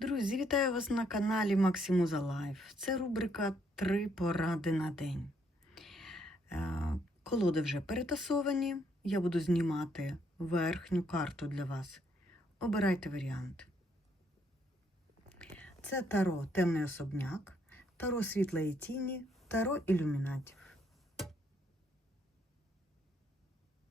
Друзі, вітаю вас на каналі Максимуза Лайф. Це рубрика Три поради на день. Е, Колоди вже перетасовані. Я буду знімати верхню карту для вас. Обирайте варіант. Це таро темний особняк, таро світлої тіні, таро ілюмінатів.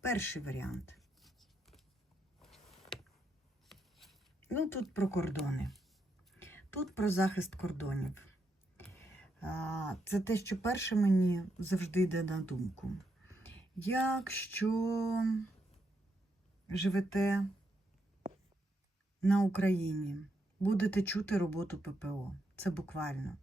Перший варіант. Ну, тут про кордони. Тут про захист кордонів. Це те, що перше мені завжди йде на думку. Якщо живете на Україні, будете чути роботу ППО. Це буквально.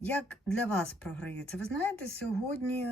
Як для вас програється? Ви знаєте, сьогодні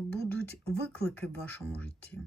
будуть виклики в вашому житті.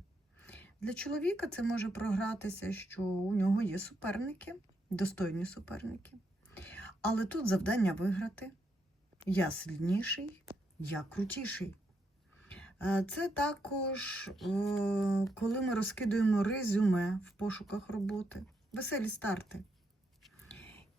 Для чоловіка це може програтися, що у нього є суперники, достойні суперники. Але тут завдання виграти. Я сильніший, я крутіший. Е, Це також, е, коли ми розкидуємо резюме в пошуках роботи, веселі старти.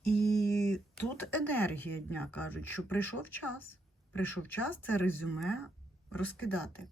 І тут енергія дня кажуть, що прийшов час. Прийшов час це резюме розкидати.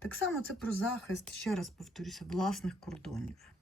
Так само це про захист, ще раз повторюся, власних кордонів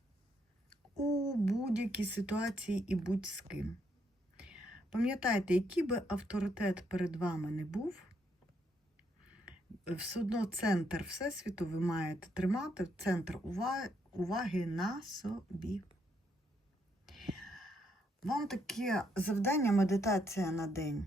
у будь-якій ситуації і будь з ким. Пам'ятайте, який би авторитет перед вами не був, все одно центр Всесвіту ви маєте тримати, центр уваги, на собі. Вам таке завдання медитація на день.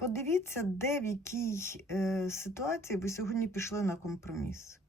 Подивіться, де в якій е, ситуації ви сьогодні пішли на компроміс.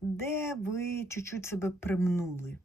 Де ви чуть-чуть себе примнули.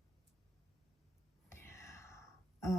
Е,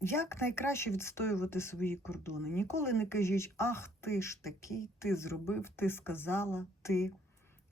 як найкраще відстоювати свої кордони? Ніколи не кажіть, ах, ти ж такий, ти зробив, ти сказала, ти.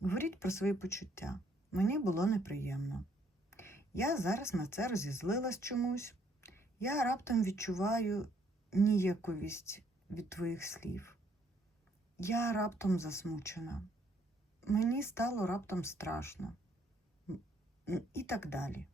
Говоріть про свої почуття. Мені було неприємно. Я зараз на це розізлилась чомусь. Я раптом відчуваю ніяковість від твоїх слів. Я раптом засмучена. Мені стало раптом страшно. І так далі.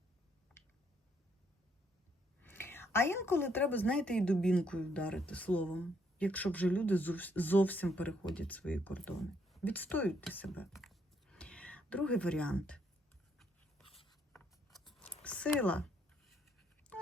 А інколи треба, знаєте, і дубінкою вдарити словом, якщо вже люди зовсім переходять свої кордони. Відстоюйте себе. Другий варіант. Сила.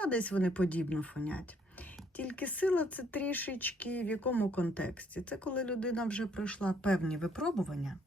А десь вони подібно фонять. Тільки сила це трішечки в якому контексті? Це коли людина вже пройшла певні випробування,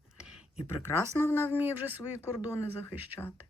і прекрасно вона вміє вже свої кордони захищати.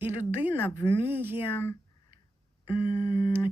І людина вміє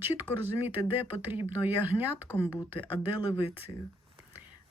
чітко розуміти, де потрібно ягнятком бути, а де левицею.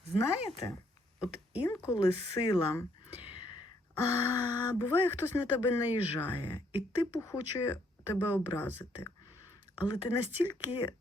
Знаєте, от інколи сила. А, буває, хтось на тебе наїжджає, і типу хоче тебе образити. Але ти настільки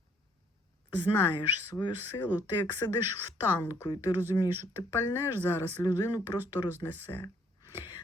знаєш свою силу, ти як сидиш в танку, і ти розумієш, що ти пальнеш зараз, людину просто рознесе.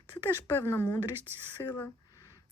Це теж певна мудрість і сила.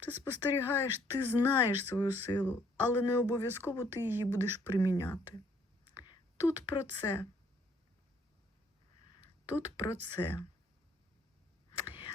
Ти спостерігаєш, ти знаєш свою силу, але не обов'язково ти її будеш приміняти. Тут про це. Тут про це.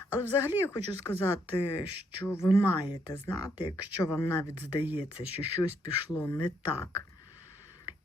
Але взагалі я хочу сказати, що ви маєте знати, якщо вам навіть здається, що щось пішло не так,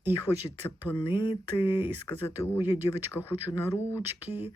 і хочеться понити, і сказати, о, я дівчинка, хочу на ручки,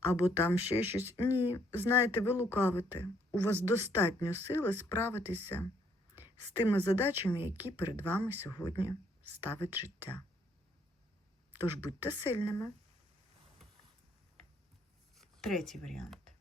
або там ще щось. Ні, знаєте, ви лукавите. У вас достатньо сили справитися з тими задачами, які перед вами сьогодні ставить життя. Тож будьте сильними. Третій варіант.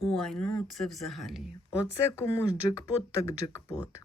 Ой, ну це взагалі. Оце комусь джекпот, так джекпот.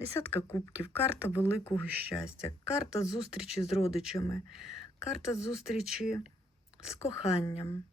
Десятка кубків, карта великого щастя, карта зустрічі з родичами, карта зустрічі з коханням,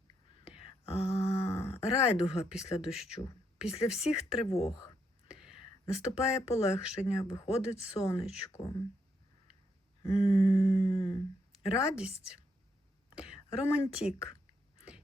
райдуга після дощу, після всіх тривог. Наступає полегшення, виходить сонечко. Радість, романтик.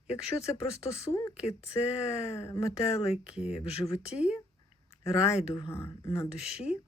Якщо це про стосунки, це метелики в животі, райдуга на душі.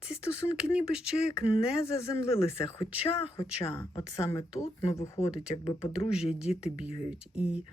Ці стосунки ніби ще як не заземлилися. Хоча, хоча, от саме тут ну, виходить, якби подружжя і діти бігають. І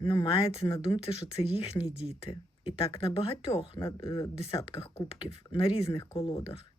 ну, мається на думці, що це їхні діти. І так на багатьох на е, десятках кубків, на різних колодах.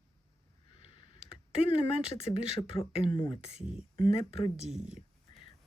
Тим не менше, це більше про емоції, не про дії.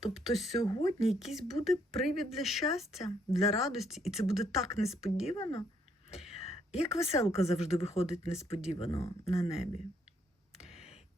Тобто сьогодні якийсь буде привід для щастя, для радості, і це буде так несподівано, як веселка завжди виходить несподівано на небі.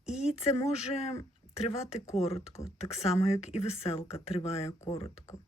І це може тривати коротко, так само, як і веселка триває коротко.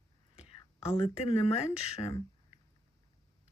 Але тим не менше,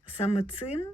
саме цим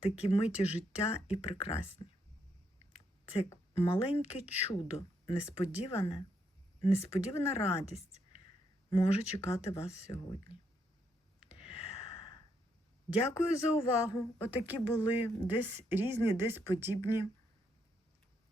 такі миті життя і прекрасні. Це як маленьке чудо, несподіване, несподівана радість може чекати вас сьогодні. Дякую за увагу. Отакі були десь різні, десь подібні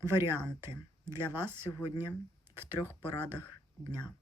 варіанти для вас сьогодні в трьох порадах дня.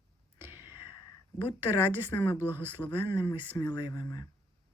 Будьте радісними, благословенними, сміливими.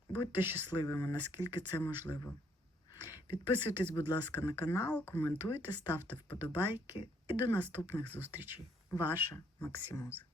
Будьте щасливими, наскільки це можливо. Підписуйтесь, будь ласка, на канал, коментуйте, ставте вподобайки і до наступних зустрічей. Ваша Максимуза.